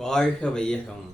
வாழ்க வையகம்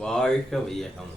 வாழ்க வையகம்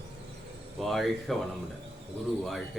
வாழ்க வளமுடன். குரு வாழ்க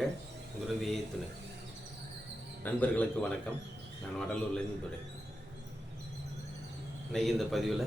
குருவே துணை. நண்பர்களுக்கு வணக்கம். நான் வடலூர்லேருந்து துணை இன்னைக்கு இந்த பதிவில்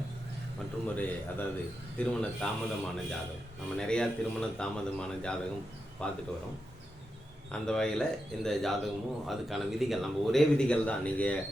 மற்றும் ஒரு அதாவது திருமண தாமதமான ஜாதகம். நம்ம நிறையா திருமண தாமதமான ஜாதகம் பார்த்துட்டு வரோம். அந்த வகையில் இந்த ஜாதகமும் அதுக்கான விதிகள் நம்ம ஒரே விதிகள் தான். நீங்கள்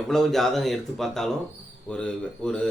எவ்வளவு ஜாதகம் எடுத்து பார்த்தாலும் ஒரு ஒரு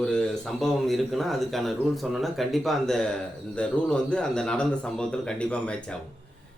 ஒரு சம்பவம் இருக்குன்னா அதுக்கான ரூல் சொன்னோன்னா கண்டிப்பாக அந்த இந்த ரூல் வந்து அந்த நடந்த சம்பவத்தில் கண்டிப்பாக மேட்ச் ஆகும்.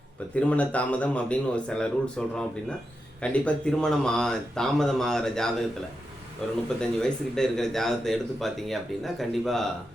இப்போ திருமண தாமதம் அப்படின்னு ஒரு சில ரூல் சொல்கிறோம் அப்படின்னா கண்டிப்பாக திருமணம் ஆ தாமதம் ஆகிற ஜாதகத்தில் ஒரு முப்பத்தஞ்சு வயசுக்கிட்ட இருக்கிற ஜாதகத்தை எடுத்து பார்த்தீங்க அப்படின்னா கண்டிப்பாக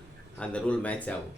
அந்த ரூல் மேட்ச் ஆகும்.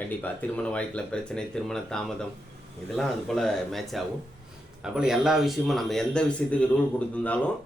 கண்டிப்பாக திருமண வாழ்க்கையில் பிரச்சனை திருமண தாமதம் இதெல்லாம் அது போல் மேட்ச் ஆகும். அதுபோல் எல்லா விஷயமும் நம்ம எந்த விஷயத்துக்கு ரூல் கொடுத்துருந்தாலும்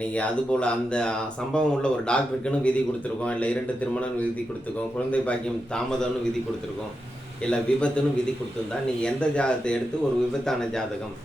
நீங்கள் அது போல் அந்த சம்பவம் உள்ள ஒரு டாக்டருக்குன்னு விதி கொடுத்துருக்கோம். இல்லை இரண்டு திருமணம்னு விதி கொடுத்துருக்கோம். குழந்தை பாக்கியம் தாமதம்னு விதி கொடுத்துருக்கோம். இல்லை விபத்துன்னு விதி கொடுத்துருந்தா நீங்கள் எந்த ஜாதகத்தை எடுத்து ஒரு விபத்தான ஜாதகம்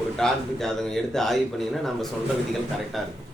ஒரு டாக்டர் ஜாதகம் எடுத்து ஆய்வு பண்ணிங்கன்னா நம்ம சொல்கிற விதிகள் கரெக்டாக இருக்கும்.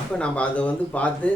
அப்போ நம்ம அதை வந்து பார்த்து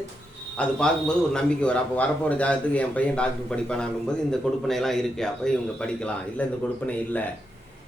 அது பார்க்கும்போது ஒரு நம்பிக்கை வரும். அப்போ வரப்போகிற ஜாதகத்துக்கு என் பையன் டாக்டர் படிப்பானாங்கும்போது இந்த கொடுப்பனையெல்லாம் இருக்குது அப்போ இவங்க படிக்கலாம். இல்லை இந்த கொடுப்பனை இல்லை.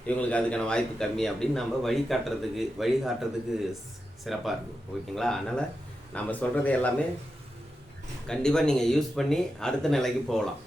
இவங்களுக்கு அதுக்கான வாய்ப்பு கம்மி அப்படின்னு நம்ம வழிகாட்டுறதுக்கு வழிகாட்டுறதுக்கு சிறப்பாக இருக்கும். ஓகேங்களா? அதனால் நம்ம சொல்கிறது எல்லாமே கண்டிப்பாக நீங்கள் யூஸ் பண்ணி அடுத்த நிலைக்கு போகலாம்.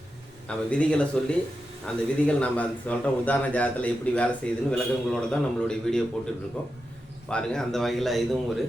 நம்ம விதிகளை சொல்லி அந்த விதிகள் நம்ம அந்த சொல்கிற உதாரண ஜாதகத்தில் எப்படி வேலை செய்யுதுன்னு விளக்கங்களோட தான் நம்மளுடைய வீடியோ போட்டுட்ருக்கோம். பாருங்கள் அந்த வகையில் இதுவும் ஒரு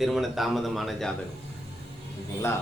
திருமண தாமதமான ஜாதகம். ஓகேங்களா?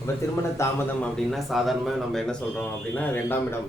அப்போ திருமண தாமதம் அப்படின்னா சாதாரணமாக நம்ம என்ன சொல்கிறோம் அப்படின்னா ரெண்டாம் இடம்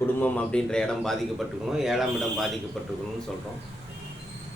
குடும்பம் அப்படின்ற இடம் பாதிக்கப்பட்டிருக்கணும் ஏழாம் இடம் பாதிக்கப்பட்டிருக்கணும்னு சொல்கிறோம்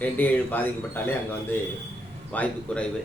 ரெண்டு ஏழு பாதிக்கப்பட்டாலே அங்கே வந்து வாய்ப்பு குறைவு.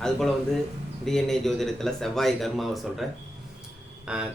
அதுபோல் வந்து டிஎன்ஏ ஜோதிடத்தில் செவ்வாய் கர்மாவை சொல்கிறேன்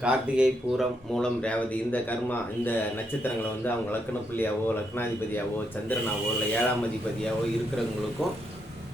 கார்த்திகை பூரம் மூலம் ரேவதி இந்த கர்மா இந்த நட்சத்திரங்களை வந்து அவங்க லக்ன புள்ளியாவோ லக்னாதிபதியாவோ சந்திரனாவோ இல்லை ஏழாம் அதிபதியாவோ இருக்கிறவங்களுக்கும்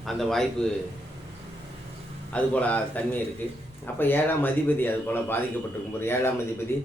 அந்த வாய்ப்பு அதுபோல் தன்மை இருக்குது அப்போ ஏழாம் அதிபதி அதுபோல் பாதிக்கப்பட்டிருக்கும் போது ஏழாம் அதிபதி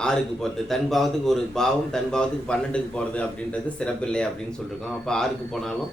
ஆறுக்கு போகிறது தன் பாவத்துக்கு ஒரு பாவம் தன் பாவத்துக்கு பன்னெண்டுக்கு போகிறது அப்படின்றது சிறப்பில்லை அப்படின்னு சொல்லியிருக்கோம் அப்போ ஆறுக்கு போனாலும்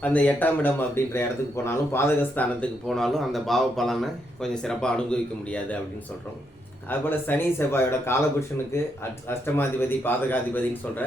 அந்த எட்டாம் இடம் அப்படின்ற இடத்துக்கு போனாலும் பாதகஸ்தானத்துக்கு போனாலும் அந்த பாவ பலனை கொஞ்சம் சிறப்பாக அனுபவிக்க முடியாது அப்படின்னு சொல்கிறோம் அதுபோல் சனி செவ்வாயோட காலபுருஷனுக்கு அட்- அஷ்டமாதிபதி பாதகாதிபதின்னு சொல்கிற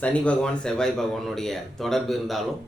சனி பகவான் செவ்வாய் பகவானுடைய தொடர்பு இருந்தாலும்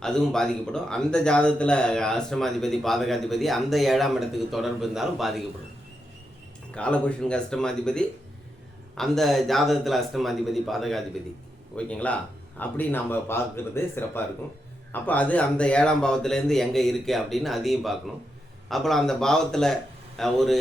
அதுவும் பாதிக்கப்படும். அந்த ஜாதகத்தில் அஷ்டமாதிபதி பாதகாதிபதி அந்த ஏழாம் இடத்துக்கு தொடர்பு இருந்தாலும் பாதிக்கப்படும். காலபுருஷனுக்கு அஷ்டமாதிபதி அந்த ஜாதகத்தில் அஷ்டமாதிபதி பாதகாதிபதி. ஓகேங்களா? அப்படி நம்ம பார்க்குறது சிறப்பாக இருக்கும். அப்போ அது அந்த ஏழாம் பாவத்துலேருந்து எங்கே இருக்குது அப்படின்னு அதையும் பார்க்கணும். அப்புறம் அந்த பாவத்தில் ஒரு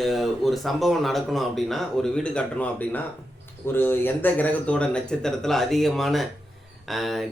ஒரு சம்பவம் நடக்கணும் அப்படின்னா ஒரு வீடு கட்டணும் அப்படின்னா ஒரு எந்த கிரகத்தோட நட்சத்திரத்தில் அதிகமான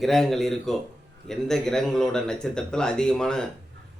கிரகங்கள் இருக்கோ எந்த கிரகங்களோட நட்சத்திரத்தில் அதிகமான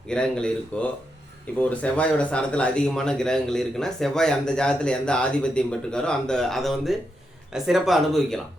கிரகங்கள் இருக்கோ இப்போ ஒரு செவ்வாயோட சாரத்தில் அதிகமான கிரகங்கள் இருக்குன்னா செவ்வாய் அந்த ஜாதத்தில் எந்த ஆதிபத்தியம் பெற்றிருக்காரோ அந்த அதை வந்து சிறப்பாக அனுபவிக்கலாம்.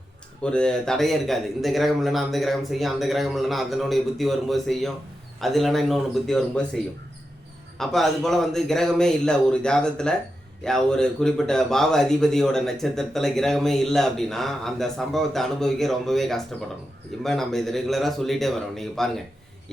ஒரு தடையே இருக்காது. இந்த கிரகம் இல்லைன்னா அந்த கிரகம் செய்யும் அந்த கிரகம் இல்லைன்னா அதனுடைய புத்தி வரும்போது செய்யும். அது இல்லைன்னா இன்னொன்று புத்தி வரும்போது செய்யும். அப்போ அது போல் வந்து கிரகமே இல்லை. ஒரு ஜாதகத்தில் ஒரு குறிப்பிட்ட பாவ அதிபதியோட நட்சத்திரத்தில் கிரகமே இல்லை அப்படின்னா அந்த சம்பவத்தை அனுபவிக்க ரொம்பவே கஷ்டப்படணும். இப்போ நம்ம இது ரெகுலராக சொல்லிகிட்டே வரோம். நீங்கள் பாருங்கள்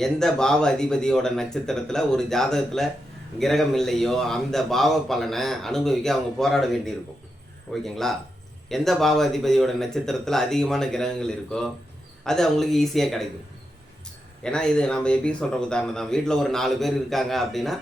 எந்த பாவ அதிபதியோட நட்சத்திரத்தில் ஒரு ஜாதகத்தில் கிரகம் இல்லையோ அந்த பாவ பலனை அனுபவிக்க அவங்க போராட வேண்டியிருக்கும். ஓகேங்களா? எந்த பாவ அதிபதியோட நட்சத்திரத்தில் அதிகமான கிரகங்கள் இருக்கோ அது அவங்களுக்கு ஈஸியாக கிடைக்கும். ஏன்னா இது நம்ம எப்படி சொல்கிற உதாரணம் தான். வீட்டில் ஒரு நாலு பேர் இருக்காங்க அப்படின்னா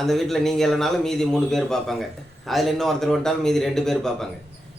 அந்த வீட்டில் நீங்கள் இல்லைனாலும் மீதி மூணு பேர் பார்ப்பாங்க. அதில் இன்னும் ஒருத்தர் வந்துட்டாலும் மீதி ரெண்டு பேர் பார்ப்பாங்க.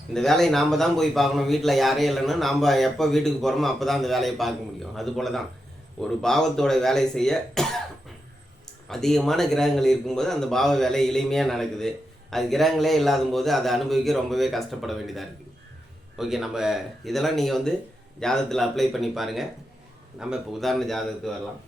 இந்த வேலையை நாம் தான் போய் பார்க்கணும். வீட்டில் யாரே இல்லைன்னா நம்ம எப்போ வீட்டுக்கு போகிறோமோ அப்போ தான் அந்த வேலையை பார்க்க முடியும். அது போல தான் ஒரு பாவத்தோட வேலையை செய்ய அதிகமான கிரகங்கள் இருக்கும்போது அந்த பாவ வேலை எளிமையாக நடக்குது. அது கிரகங்களே இல்லாத போது அதை அனுபவிக்க ரொம்பவே கஷ்டப்பட வேண்டியதாக இருக்குது ஓகே நம்ம இதெல்லாம் நீங்கள் வந்து ஜாதகத்தில் அப்ளை பண்ணி பாருங்கள் நம்ம இப்போ உதாரண ஜாதகத்துக்கு வரலாம்.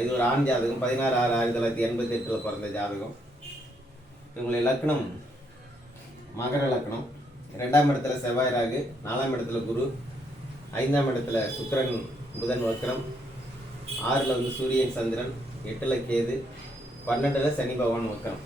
இது ஒரு ஆண் ஜாதகம். பதினாறு ஆறு ஆயிரத்தி தொள்ளாயிரத்தி எண்பத்தி எட்டில் பிறந்த ஜாதகம். இவங்களுடைய லக்னம் மகர லக்னம். ரெண்டாம் இடத்துல செவ்வாய் ராகு. நாலாம் இடத்துல குரு. ஐந்தாம் இடத்துல சுக்கரன் புதன் வக்கரம் ஆறில் வந்து சூரியன் சந்திரன். எட்டில் கேது. பன்னெண்டில் சனி பகவான் வக்கரம்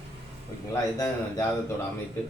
ஓகேங்களா? இதுதான் ஜாதகத்தோட அமைப்பு.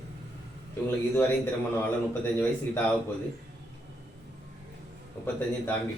இவங்களுக்கு இதுவரையும் திருமணம் ஆகல. முப்பத்தஞ்சு வயசுக்கிட்ட ஆக போகுது. முப்பத்தஞ்சு தாண்டி.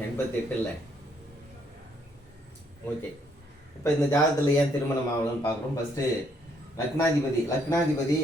எண்பத்தெட்டில் ஓகே. இப்போ இந்த ஜாதகத்தில் ஏன் திருமணம் ஆகணும்னு பார்க்குறோம். ஃபஸ்ட்டு லக்னாதிபதி லக்னாதிபதி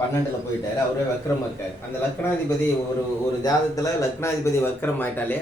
பன்னெண்டில் போயிட்டார். அவரே வக்ரம் இருக்கார். அந்த லக்னாதிபதி ஒரு ஒரு ஜாதகத்தில் லக்னாதிபதி வக்ரம் ஆயிட்டாலே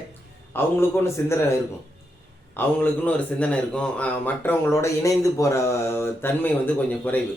அவங்களுக்கும் ஒன்று சிந்தனை இருக்கும். அவங்களுக்குன்னு ஒரு சிந்தனை இருக்கும். மற்றவங்களோட இணைந்து போகிற தன்மை வந்து கொஞ்சம் குறைவு.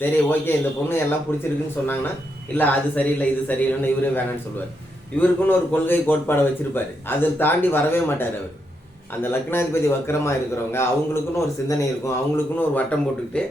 சரி ஓகே இந்த பொண்ணு எல்லாம் பிடிச்சிருக்குன்னு சொன்னாங்கன்னா இல்லை அது சரியில்லை இது சரியில்லைன்னு இவரே வேணாம்னு சொல்லுவார். இவருக்குன்னு ஒரு கொள்கை கோட்பாடை வச்சுருப்பார். அதை தாண்டி வரவே மாட்டார் அவர். அந்த லக்னாதிபதி வக்கரமாக இருக்கிறவங்க அவங்களுக்குன்னு ஒரு சிந்தனை இருக்கும். அவங்களுக்குன்னு ஒரு வட்டம் போட்டுக்கிட்டு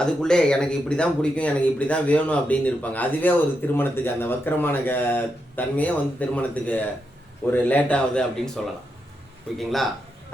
அதுக்குள்ளே எனக்கு இப்படி தான் பிடிக்கும் எனக்கு இப்படி தான் வேணும் அப்படின்னு இருப்பாங்க. அதுவே ஒரு திருமணத்துக்கு அந்த வக்கரமான க தன்மையே வந்து திருமணத்துக்கு ஒரு லேட் ஆகுது அப்படின்னு சொல்லலாம். ஓகேங்களா?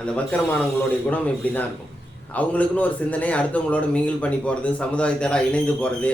அந்த வக்கரமானவங்களுடைய குணம் இப்படி தான் இருக்கும். அவங்களுக்குன்னு ஒரு சிந்தனை அடுத்தவங்களோட மிங்கிள் பண்ணி போகிறது சமுதாயத்தோட இணைந்து போகிறது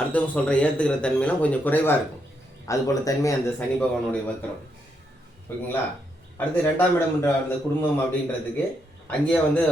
அடுத்தவங்க சொல்கிற ஏற்றுக்கிற தன்மையெல்லாம் கொஞ்சம் குறைவாக இருக்கும். அதுபோல் தன்மை அந்த சனி பகவானுடைய வக்கரம். ஓகேங்களா? அடுத்து ரெண்டாம் இடம் என்ற அந்த குடும்பம் அப்படின்றதுக்கு அங்கேயே வந்து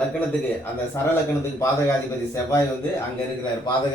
லக்கணத்துக்கு அந்த சர லக்கணத்துக்கு பாதகாதிபதி செவ்வாய் வந்து அங்கே இருக்கிறார். பாதக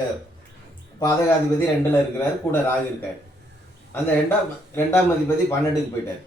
பாதகாதிபதி ரெண்டில் இருக்கிறார் கூட ராகு இருக்கார். அந்த ரெண்டாம் ரெண்டாம் அதிபதி பன்னெண்டுக்கு போயிட்டார்.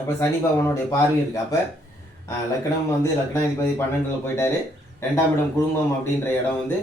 அப்போ சனி பகவானுடைய பார்வை இருக்கு. அப்போ லக்னம் வந்து லக்னாதிபதி பன்னெண்டில் போயிட்டாரு. ரெண்டாம் இடம் குடும்பம் அப்படின்ற இடம் வந்து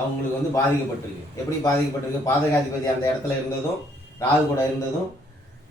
அவங்களுக்கு வந்து பாதிக்கப்பட்டிருக்கு. எப்படி பாதிக்கப்பட்டிருக்கு? பாதகாதிபதி அந்த இடத்துல இருந்ததும் ராகு கூட இருந்ததும்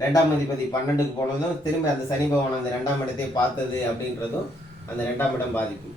ரெண்டாம் அதிபதி பன்னெண்டுக்கு போனதும் திரும்பி அந்த சனி பகவான் அந்த ரெண்டாம் இடத்தை பார்த்தது அப்படின்றதும் அந்த ரெண்டாம் இடம் பாதிப்பு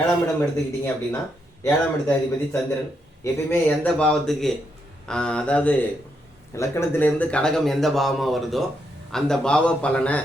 ஏழாம் இடம் எடுத்துக்கிட்டீங்க அப்படின்னா ஏழாம் இடத்த அதிபதி சந்திரன். எப்பயுமே எந்த பாவத்துக்கு அதாவது லக்கணத்திலேருந்து கடகம் எந்த பாவமாக வருதோ அந்த பாவ பலனை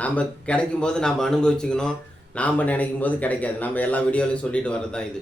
நாம் கிடைக்கும் போது நாம் அனுபவிச்சுக்கணும். நாம் நினைக்கும் போது கிடைக்காது. நம்ம எல்லா வீடியோலையும் சொல்லிட்டு வர்றது தான் இது.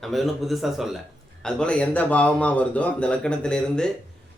நம்ம இன்னும் புதுசாக சொல்ல. அதுபோல் எந்த பாவமாக வருதோ அந்த லக்கணத்திலிருந்து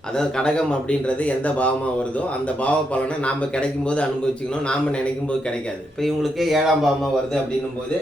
அதாவது கடகம் அப்படின்றது எந்த பாவமாக வருதோ அந்த பாவ பலனை நாம் கிடைக்கும் போது அனுபவிச்சுக்கணும் நாம் நினைக்கும் போது கிடைக்காது. இப்போ இவங்களுக்கே ஏழாம் பாவமாக வருது அப்படின்னும் போது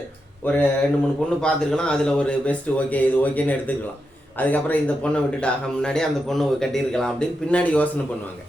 ஒரு ரெண்டு மூணு பொண்ணு பார்த்துருக்கலாம் அதில் ஒரு பெஸ்ட் ஓகே இது ஓகேன்னு எடுத்துக்கலாம் அதுக்கப்புறம் இந்த பொண்ணை விட்டுட்டு ஆக முன்னாடியே அந்த பொண்ணை கட்டியிருக்கலாம் அப்படின்னு பின்னாடி யோசனை பண்ணுவாங்க.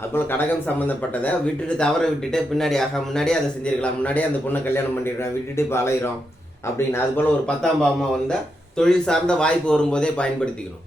அதுபோல் கடகம் சம்மந்தப்பட்டதை விட்டுட்டு தவற விட்டுட்டு பின்னாடி ஆக முன்னாடியே அதை செஞ்சிருக்கலாம் முன்னாடியே அந்த பொண்ணை கல்யாணம் பண்ணிடுறோம் விட்டுட்டு இப்போ அலையிறோம் அப்படின்னு. அதுபோல் ஒரு பத்தாம் பாவமாக வந்தால் தொழில் சார்ந்த வாய்ப்பு வரும்போதே பயன்படுத்திக்கணும்.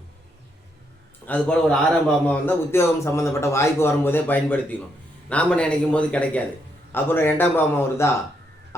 அதுபோல் ஒரு ஆறாம் பாவமாக வந்தால் உத்தியோகம் சம்மந்தப்பட்ட வாய்ப்பு வரும்போதே பயன்படுத்திக்கணும். நாம் நினைக்கும் போது கிடைக்காது. அப்புறம் ரெண்டாம் பாவமாக வருதா?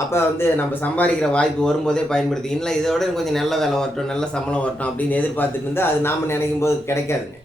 அப்போ வந்து நம்ம சம்பாதிக்கிற வாய்ப்பு வரும்போதே பயன்படுத்தி இல்லை இதை விட கொஞ்சம் நல்ல வேலை வரட்டும் நல்ல சம்பளம் வரட்டும் அப்படின்னு எதிர்பார்த்துட்டு இருந்தால் அது நாம் நினைக்கும் போது கிடைக்காதுங்க.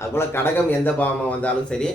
அதுபோல் கடகம் எந்த பாவமாக வந்தாலும் சரி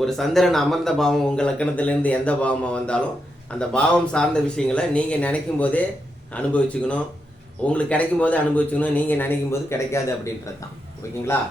ஒரு சந்திரன் அமர்ந்த பாவம் உங்கள் லக்கணத்திலேருந்து எந்த பாவமாக வந்தாலும் அந்த பாவம் சார்ந்த விஷயங்களை நீங்கள் நினைக்கும் போதே அனுபவிச்சுக்கணும். உங்களுக்கு கிடைக்கும் போது அனுபவிச்சுக்கணும் நீங்கள் நினைக்கும் போது கிடைக்காது அப்படின்றது தான் ஓகேங்களா?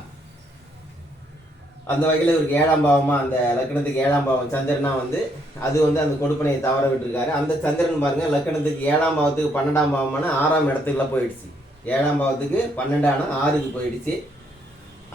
அந்த வகையில் இவருக்கு ஏழாம் பாவமாக அந்த லக்கணத்துக்கு ஏழாம் பாவம் சந்திரனா வந்து அது வந்து அந்த கொடுப்பனையை தவற விட்டுருக்காரு. அந்த சந்திரன் பாருங்க லக்கணத்துக்கு ஏழாம் பாவத்துக்கு பன்னெண்டாம் பாவமான ஆறாம் இடத்துக்குலாம் போயிடுச்சு. ஏழாம் பாவத்துக்கு பன்னெண்டான ஆறுக்கு போயிடுச்சு.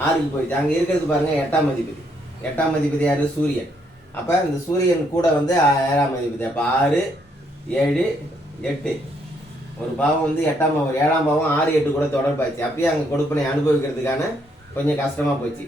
ஆறுக்கு போயிடுச்சு. அங்கே இருக்கிறது பாருங்கள் எட்டாம் அதிபதி. எட்டாம் அதிபதி யார்? சூரியன். அப்போ இந்த சூரியன் கூட வந்து ஏழாம் அதிபதி. அப்போ ஆறு ஏழு எட்டு. ஒரு பாவம் வந்து எட்டாம் பாவம் ஏழாம் பாவம் ஆறு எட்டு கூட தொடர்பாச்சு அப்பயே அங்கே கொடுப்பனை அனுபவிக்கிறதுக்கான கொஞ்சம் கஷ்டமாக போச்சு.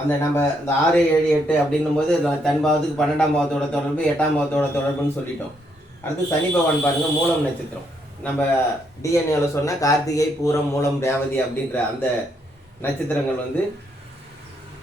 அந்த நம்ம இந்த ஆறு ஏழு எட்டு அப்படின்னும் போது தன் பாவத்துக்கு பன்னெண்டாம் பாவத்தோட தொடர்பு எட்டாம் பாவத்தோட தொடர்புன்னு சொல்லிட்டோம். அடுத்து சனி பகவான் பாருங்க மூலம் நட்சத்திரம். நம்ம டிஎன்ஏல சொன்னால் கார்த்திகை பூரம் மூலம் ரேவதி அப்படின்ற அந்த நட்சத்திரங்கள் வந்து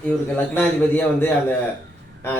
இவருக்கு லக்னாதிபதியாக வந்து அந்த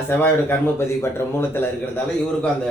செவ்வாயோட கர்மப்பதிவு பெற்ற மூலத்தில் இருக்கிறதால இவருக்கும் அந்த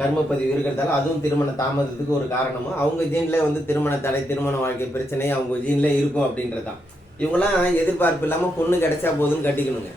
கர்மப்பதிவு இருக்கிறதால அதுவும் திருமண தாமதத்துக்கு ஒரு காரணமும். அவங்க ஜீன்லேயே வந்து திருமண தடை திருமண வாழ்க்கை பிரச்சனை அவங்க ஜீன்லேயே இருக்கும் அப்படின்றதான் இவங்கெல்லாம் எதிர்பார்ப்பு இல்லாமல் பொண்ணு கிடைச்சா போதுன்னு கட்டிக்கணுங்க.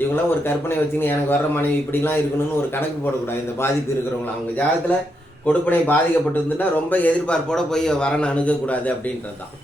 இவங்கெல்லாம் ஒரு கற்பனை வச்சுங்க எனக்கு வர்ற மனைவி இப்படிலாம் இருக்கணும்னு ஒரு கணக்கு போடக்கூடாது. இந்த பாதிப்பு இருக்கிறவங்களாம் அவங்க ஜாதகத்தில் கொடுப்பனை பாதிக்கப்பட்டு இருந்துன்னா ரொம்ப எதிர்பார்ப்போட போய் வரனை அணுகக்கூடாது அப்படின்றது தான்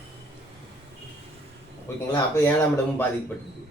ஓகேங்களா? அப்போ ஏழாம் இடமும் பாதிக்கப்பட்டிருக்கு.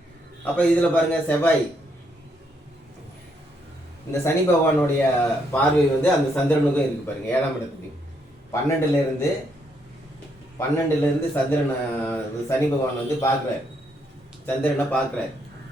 அப்போ இதில் பாருங்கள் செவ்வாய். இந்த சனி பகவானுடைய பார்வை வந்து அந்த சந்திரனுக்கும் இருக்கு பாருங்கள் ஏழாம் இடத்துக்கு பன்னெண்டுலேருந்து பன்னெண்டுலேருந்து பன்னெண்டுல இருந்து சனி பகவான் வந்து பார்க்குறாரு. சந்திரனை பார்க்குறாரு.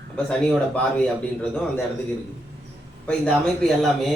அப்போ சனியோட பார்வை அப்படின்றதும் அந்த இடத்துக்கு இருக்கு. இப்போ இந்த அமைப்பு எல்லாமே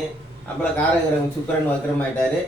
அப்புறம் காரகிரகம் சுக்கரன் வக்கரமாயிட்டார்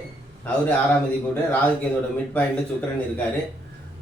அவர் ஆறாம் மதி போட்டு ராகுகேதோட மிட் பாயிண்ட்டில் சுக்கரன் இருக்கார்.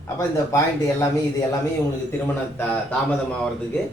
அப்போ இந்த பாயிண்ட் எல்லாமே இது எல்லாமே இவங்களுக்கு திருமணம் தா தாமதம் ஆகிறதுக்கு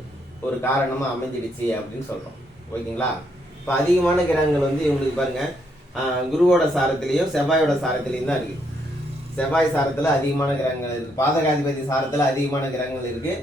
ஒரு காரணமாக அமைஞ்சிடுச்சு அப்படின்னு சொல்கிறோம் ஓகேங்களா? இப்போ அதிகமான கிரகங்கள் வந்து இவங்களுக்கு பாருங்கள் குருவோட சாரத்திலையும் செவ்வாயோட சாரத்திலையும் தான் இருக்குது செவ்வாய் சாரத்தில் அதிகமான கிரகங்கள் இருக்குது பாதகாதிபதி சாரத்தில் அதிகமான கிரகங்கள் இருக்குது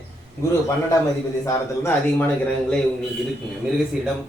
குரு பன்னெண்டாம் அதிபதி சாரத்தில் தான் அதிகமான கிரகங்களே இவங்களுக்கு இருக்குங்க. மிருகசீடம்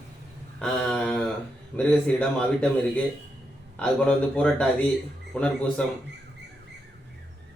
மிருகசீடம் அவிட்டம் இருக்குது அதுபோல் வந்து புரட்டாதி புனர்பூசம்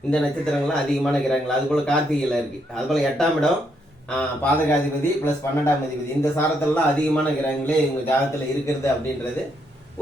இந்த நட்சத்திரங்கள்லாம் அதிகமான கிரகங்கள். அதுபோல் கார்த்திகையில் இருக்குது அதுபோல் எட்டாம் இடம் பாதகாதிபதி ப்ளஸ் பன்னெண்டாம் அதிபதி. இந்த சாரத்திலலாம் அதிகமான கிரகங்களே இவங்க ஜாதகத்தில் இருக்கிறது அப்படின்றது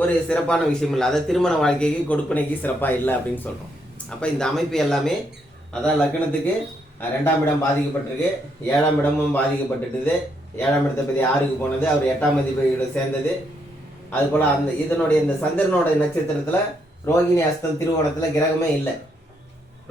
ஒரு சிறப்பான விஷயம் இல்லை. அதை திருமண வாழ்க்கைக்கு கொடுப்பனைக்கு சிறப்பாக இல்லை அப்படின்னு சொல்கிறோம் அப்போ இந்த அமைப்பு எல்லாமே அதான் லக்னத்துக்கு ரெண்டாம் இடம் பாதிக்கப்பட்டிருக்கு ஏழாம் இடமும் பாதிக்கப்பட்டுட்டுது. ஏழாம் இடத்தை பற்றி ஆறுக்கு போனது அவர் எட்டாம் அதிபதியோட சேர்ந்தது. அதுபோல் அந்த இதனுடைய இந்த சந்திரனோட நட்சத்திரத்தில் ரோகிணி அஸ்தம் திருவோணத்தில் கிரகமே இல்லை.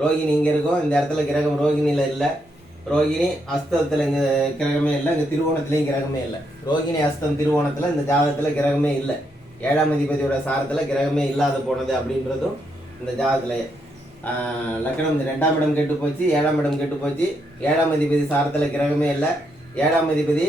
ரோகிணி இங்கே இருக்கும் இந்த இடத்துல கிரகம் ரோகிணியில் இல்லை. ரோகிணி அஸ்தத்தில் இங்கே கிரகமே இல்லை இங்கே திருவோணத்துலேயும் கிரகமே இல்லை. ரோகிணி அஸ்தம் திருவோணத்தில் இந்த ஜாதகத்தில் கிரகமே இல்லை. ஏழாம் அதிபதியோட சாரத்தில் கிரகமே இல்லாத போனது அப்படின்றதும் இந்த ஜாதகத்தில் லக்கணம் இந்த ரெண்டாம் இடம் கெட்டு போச்சு ஏழாம் இடம் கெட்டு போச்சு. ஏழாம் அதிபதி சாரத்தில் கிரகமே இல்லை. ஏழாம் அதிபதி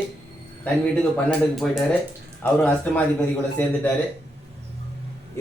தன் வீட்டுக்கு பன்னெண்டுக்கு போயிட்டாரு. அவரும் அஷ்டமாதிபதி கூட சேர்ந்துட்டாரு.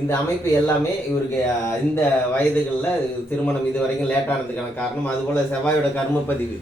இந்த அமைப்பு எல்லாமே இவருக்கு இந்த வயதுகளில் திருமணம் இது வரைக்கும் லேட்டானதுக்கான காரணம். அதுபோல் செவ்வாயோட கர்மப்பதிவு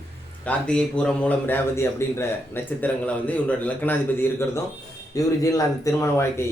கார்த்திகை பூரம் மூலம் ரேவதி அப்படின்ற நட்சத்திரங்களை வந்து இவரோட லக்கணாதிபதி இருக்கிறதும் இவர் ஜீனில் அந்த திருமண வாழ்க்கை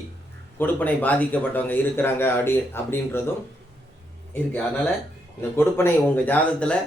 கொடுப்பனை பாதிக்கப்பட்டவங்க இருக்கிறாங்க அப்படி அப்படின்றதும் இருக்குது அதனால் இந்த கொடுப்பனை உங்கள் ஜாதகத்தில்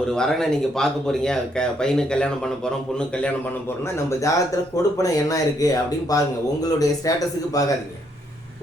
ஒரு வரனை நீங்கள் பார்க்க போகிறீங்க க பையனுக்கு கல்யாணம் பண்ண போகிறோம் பொண்ணுக்கு கல்யாணம் பண்ண போகிறோம்னா நம்ம ஜாதகத்தில் கொடுப்பனை என்ன இருக்குது அப்படின்னு பாருங்க. உங்களுடைய ஸ்டேட்டஸுக்கு பார்க்காதீங்க.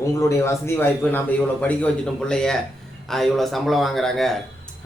உங்களுடைய வசதி வாய்ப்பு நம்ம இவ்வளோ படிக்க வச்சுட்டோம் பிள்ளைய இவ்வளோ சம்பளம் வாங்குறாங்க.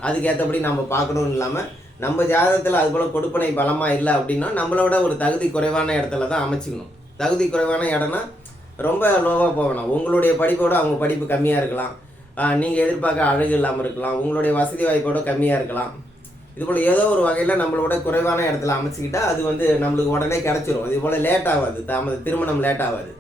அதுக்கேற்றபடி நம்ம பார்க்கணும்னு இல்லாமல் நம்ம ஜாதகத்தில் அது போல் கொடுப்பனை பலமாக இல்லை அப்படின்னா நம்மளோட ஒரு தகுதி குறைவான இடத்துல தான் அமைச்சிக்கணும். தகுதி குறைவான இடம்னா ரொம்ப லோவாக போகணும். உங்களுடைய படிப்போட அவங்க படிப்பு கம்மியாக இருக்கலாம். நீங்கள் எதிர்பார்க்க அழகு இல்லாமல் இருக்கலாம். உங்களுடைய வசதி வாய்ப்போட கம்மியாக இருக்கலாம். இது போல் ஏதோ ஒரு வகையில் நம்மளோட குறைவான இடத்துல அமைச்சிக்கிட்டால் அது வந்து நம்மளுக்கு உடனே கிடச்சிரும். இது போல் லேட் ஆகாது. தாமத திருமணம் லேட் ஆகாது.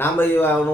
நாம்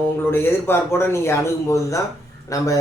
உங்களுடைய எதிர்பார்ப்போட நீங்கள் அணுகும்போது தான் நம்ம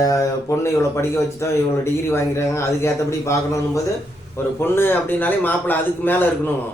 பொண்ணு இவ்வளோ படிக்க வச்சுட்டோம் இவ்வளோ டிகிரி வாங்கிறாங்க அதுக்கேற்றபடி பார்க்கணும் போது ஒரு பொண்ணு அப்படின்னாலே மாப்பிள்ளை அதுக்கு மேலே இருக்கணும்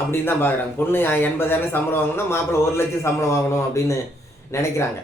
அப்படின்னு தான் பார்க்குறாங்க. பொண்ணு எண்பதாயிரம் சம்பளம் வாங்கணும்னா மாப்பிள்ளை ஒரு லட்சம் சம்பளம் வாங்கணும் அப்படின்னு நினைக்கிறாங்க.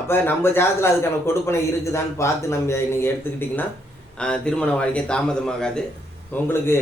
அப்போ நம்ம ஜாதத்தில் அதுக்கான கொடுப்பனை இருக்குதான்னு பார்த்து நம்ம நீங்கள் எடுத்துக்கிட்டிங்கன்னா திருமண வாழ்க்கை தாமதமாகாது. உங்களுக்கு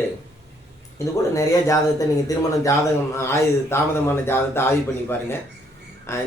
இது கூட நிறைய ஜாதகத்தை நீங்கள் திருமணம் ஜாதகம் ஆயு தாமதமான ஜாதகத்தை ஆய்வு பண்ணி பாருங்கள்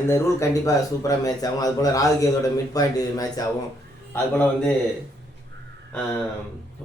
இந்த ரூல் கண்டிப்பாக சூப்பராக மேட்ச் ஆகும். அது போல் ராகுகேதோட மிட் பாயிண்ட் மேட்ச் ஆகும். அது போல் வந்து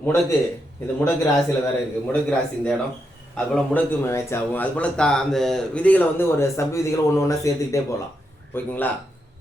முடக்கு இது முடக்கு ராசியில் வேறு இருக்குது முடக்கு ராசி இந்த இடம். அது போல் முடக்கு மேட்ச் ஆகும். அது போல் தா அந்த விதிகளை வந்து ஒரு சப் விதிகளை ஒன்று ஒன்றா சேர்த்துக்கிட்டே போகலாம். ஓகேங்களா?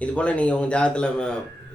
இது போல் நீங்கள் உங்கள் ஜாதகத்தில்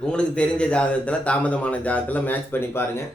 உங்களுக்கு தெரிஞ்ச ஜாதகத்தில் தாமதமான ஜாதகத்தில் மேட்ச் பண்ணி பாருங்கள்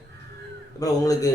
அப்புறம் உங்களுக்கு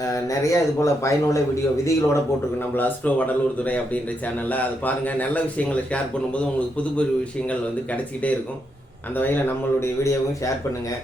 நிறையா நிறைய இது போல் பயனுள்ள வீடியோ விதிகளோட போட்டிருக்கோம் நம்மள அஸ்ட்ரோ வடலூர் துறை அப்படின்ற சேனலில் அது பாருங்கள் நல்ல விஷயங்களை ஷேர் பண்ணும்போது உங்களுக்கு புது புது விஷயங்கள் வந்து கிடச்சிக்கிட்டே இருக்கும். அந்த வகையில் நம்மளுடைய வீடியோவும் ஷேர் பண்ணுங்கள்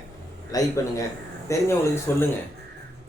லைக் பண்ணுங்கள் தெரிஞ்சவங்களுக்கு சொல்லுங்கள்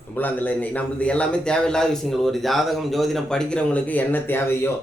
நம்மளும் அதில் நம்மளுக்கு எல்லாமே தேவையில்லாத விஷயங்கள். ஒரு ஜாதகம் ஜோதிடம் படிக்கிறவங்களுக்கு என்ன தேவையோ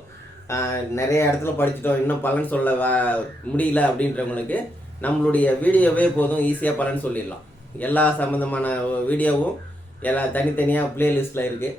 நிறைய இடத்துல படிச்சிட்டோம். இன்னும் பலன் சொல்ல வ- முடியல அப்படின்றவங்களுக்கு நம்மளுடைய வீடியோவே போதும் ஈஸியாக பலன் சொல்லிடலாம். எல்லா சம்மந்தமான வீடியோவும் எல்லா தனித்தனியாக பிளேலிஸ்ட்டில் இருக்குது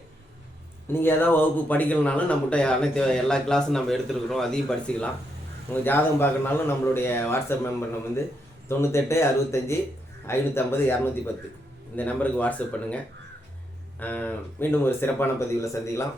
நீங்கள் ஏதாவது வகுப்பு படிக்கலனாலும் நம்மகிட்ட அனைத்து எல்லா கிளாஸும் நம்ம எடுத்துருக்குறோம். அதையும் படிச்சுக்கலாம். உங்கள் ஜாதகம் பார்க்கறனாலும் நம்மளுடைய வாட்ஸ்அப் நம்பர் வந்து தொண்ணூத்தெட்டு அறுபத்தஞ்சி ஐநூற்றம்பது இரநூத்தி பத்து. இந்த நம்பருக்கு வாட்ஸ்அப் பண்ணுங்கள் மீண்டும் ஒரு சிறப்பான பதிவில் சந்திக்கலாம்.